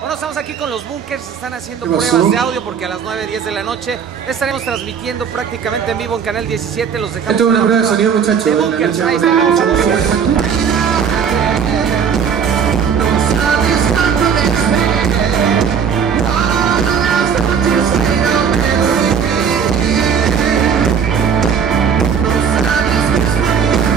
Bueno, estamos aquí con los bunkers, están haciendo pruebas de audio porque a las 9, 10 de la noche estaremos transmitiendo prácticamente en vivo en Canal 17. Los dejamos. Esto es una prueba de sonido, muchachos. De bunkers, ahí estamos.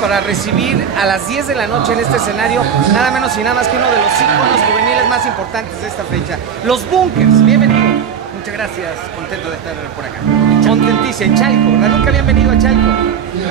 Para recibir a las 10 de la noche en este escenario, nada menos y nada más que uno de los íconos juveniles más importantes de esta fecha, los Bunkers. Bienvenido. Muchas gracias, contento de estar por acá. Contentísimo, en Chalco. Nunca habían venido a Chalco.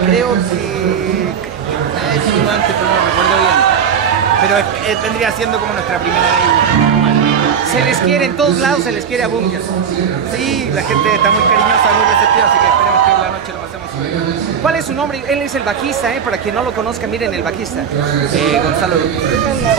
Creo que venido antes, pero no recuerdo bien. Pero vendría siendo como nuestra primera vez. Se les quiere, en todos lados se les quiere a Bunkers. Sí, la gente está muy cariñosa, muy receptiva, así que esperemos que la noche lo pasemos. ¿Cuál es su nombre? Él es el bajista, ¿eh? Para quien no lo conozca, miren el bajista. Eh, Gonzalo,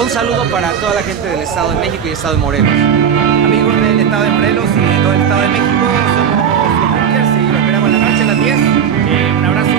Un saludo para toda la gente del Estado de México y Estado de Morelos. amigos del estado de Morelos y de todo el estado de México, somos los Bunkers y lo esperamos en la noche a las 10. Eh, un abrazo.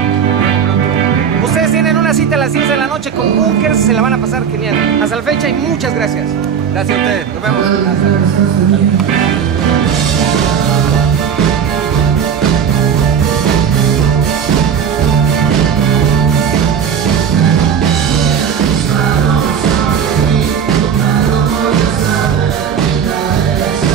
Ustedes tienen una cita a las 10 de la noche con Bunkers, se la van a pasar genial. Hasta la fecha y muchas gracias. Gracias a ustedes, nos vemos. Francisco,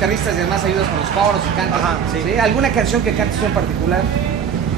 guitarristas y además ayudas con los coros y cantas. Ajá, sí. ¿Alguna canción que cantes en particular?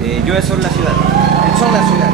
Eh, llueve sobre la ciudad. El la Ciudad.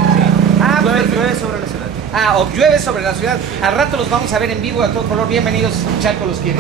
Ah, Llueve, perfecto. llueve sobre la ciudad. Ah, o llueve sobre la ciudad. Al rato los vamos a ver en vivo a todo color. Bienvenidos, Chalco los quiere.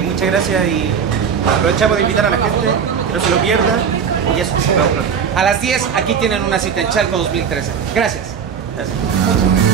Muchas gracias y aprovechamos de invitar a la gente que no se lo pierda. Y eso. A las 10 aquí tienen una cita en Chalco 2013. Gracias. Gracias.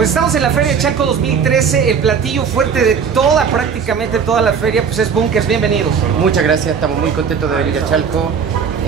Pues estamos en la Feria Chalco 2013. El platillo fuerte de toda, prácticamente toda la feria, pues es Bunkers. Bienvenidos. Muchas gracias, estamos muy contentos de venir a Chalco.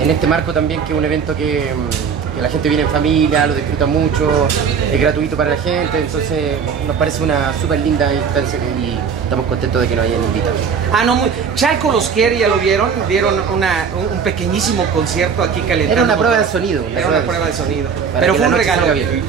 En este marco también que es un evento que, mm, que la gente viene en familia, lo disfruta mucho, es gratuito para la gente, entonces nos parece una súper linda instancia y estamos contentos de que nos hayan invitado. Ah, no, muy. Chalco los quiere, ya lo vieron. Dieron una, un, pequeñísimo concierto aquí calentando. Era una prueba de sonido. Era una prueba de sonido. Pero fue un regalo.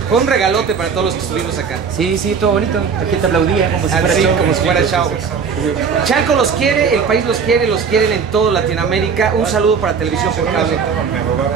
Fue un regalote para todos los que estuvimos acá. Sí, sí, estuvo bonito, la gente aplaudía como si fuera Así, show. como si fuera show. Chalco los quiere, el país los quiere, los quieren en toda Latinoamérica. Un saludo para Televisión por.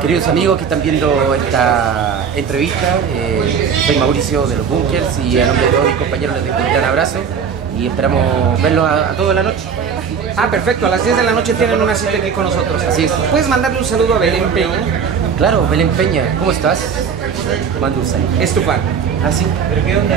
Queridos amigos que están viendo esta entrevista, eh, soy Mauricio de los Bunkers y a nombre de todos mis compañeros les doy un gran abrazo y esperamos verlos a, a toda la noche. Ah, perfecto. A las 10 de la noche tienen una cita aquí con nosotros. Así es. ¿Puedes mandarle un saludo a Belén Peña? Claro, Belén Peña, ¿cómo estás? Mando un saludo. Es tu fan. ¿Ah, sí?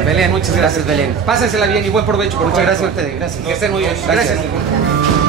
Belén, muchas gracias. Gracias, Belén. Pásensela bien y buen provecho. por Muchas gracias a ustedes, gracias. Que estén muy bien. Gracias. Gracias.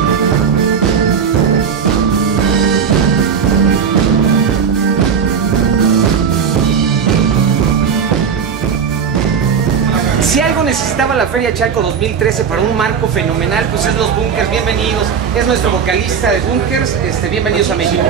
Necesitaba la Feria Chalco 2013 para un marco fenomenal, pues es los Bunkers. Bienvenidos. Es nuestro vocalista de Bunkers. Este, bienvenidos a México.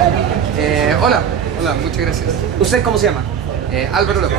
Eh, hola, hola, muchas gracias. ¿Usted cómo se llama? Eh, Álvaro López.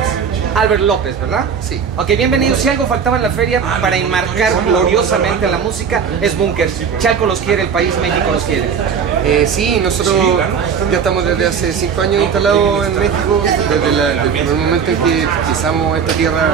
Albert López, ¿verdad? Sí. Ok, bienvenidos. Si algo faltaba en la feria para enmarcar gloriosamente a la música, es Bunkers. Chalco los quiere, el país México los quiere. Eh, sí, nosotros ya estamos desde hace cinco años instalados en México. Desde, la- desde el primer momento en que pisamos esta tierra,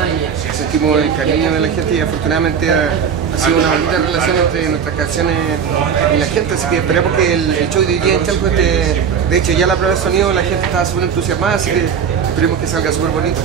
sentimos el cariño de la gente y afortunadamente ha, ha sido una bonita relación entre nuestras canciones y la gente. Así que esperamos que el, el show de hoy día en Chalco esté. De hecho, ya la prueba de sonido la gente está súper entusiasmada, así que esperemos que salga súper bonito.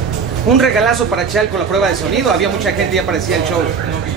Un regalazo para Chalco, la prueba de sonido. Había mucha gente, ya aparecía el show.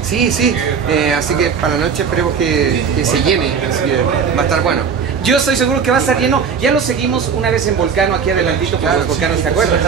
Sí, sí, eh, así que para la noche esperemos que, que se llene, así que va a estar bueno. Yo estoy seguro que va a estar lleno. Ya lo seguimos una vez en Volcano, aquí adelantito Claro, los volcanos, ¿te acuerdas?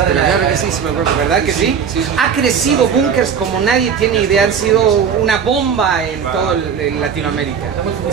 ¿Verdad que sí? Ha crecido Bunkers como nadie tiene idea. Han sido una bomba en todo el- en Latinoamérica.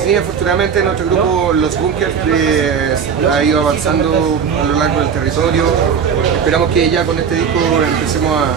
Sí, afortunadamente nuestro grupo Los Bunkers eh, ha ido avanzando a lo largo del territorio. Esperamos que ya con este disco empecemos a,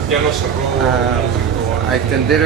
a- a extender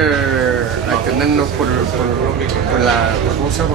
extendernos por, por, la por, ¿cómo se llama?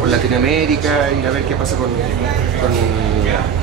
por, Latinoamérica, ir a ver qué pasa con, con,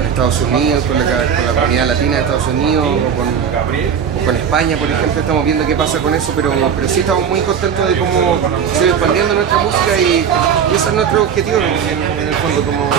Estados Unidos, con la, comunidad latina de Estados Unidos o con, o con España, por ejemplo. Estamos viendo qué pasa con eso, pero, pero sí estamos muy contentos de cómo se va expandiendo nuestra música y, ese es nuestro objetivo en, en el fondo, como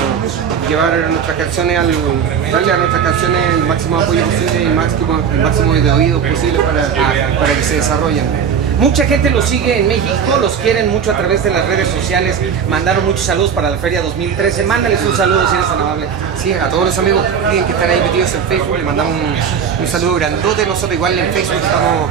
llevar nuestras canciones al, darle a nuestras canciones el máximo apoyo posible y el máximo, el máximo de oídos posible para, para que se desarrollen. Mucha gente los sigue en México, los quieren mucho a través de las redes sociales. Mandaron muchos saludos para la Feria 2013. Mándales un saludo si eres tan amable. Sí, a todos los amigos que están ahí metidos en Facebook, les mandamos un, saludo grandote. Nosotros igual en Facebook estamos,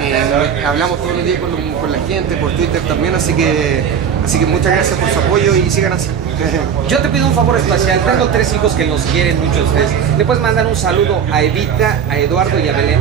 eh, hablamos todos los días con la gente, por Twitter también, así que, así que muchas gracias por su apoyo y sigan así. Yo te pido un favor especial. Tengo tres hijos que los quieren mucho ustedes. ¿Le puedes mandar un saludo a Evita, a Eduardo y a Belén?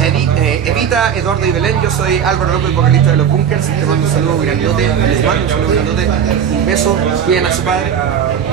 Eh, Evita, Eduardo y Belén, yo soy Álvaro López, vocalista de los Bunkers. Te mando un saludo grandote, les mando un saludo grandote, un beso, cuiden a su padre.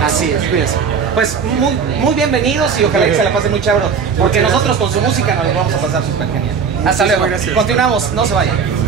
Así es. Cuídense. Pues muy, muy bienvenidos y ojalá que se la pasen muy chévere. Porque nosotros con su música nos lo vamos a pasar súper genial. Hasta Muchísimas luego. gracias. Continuamos, no se vayan.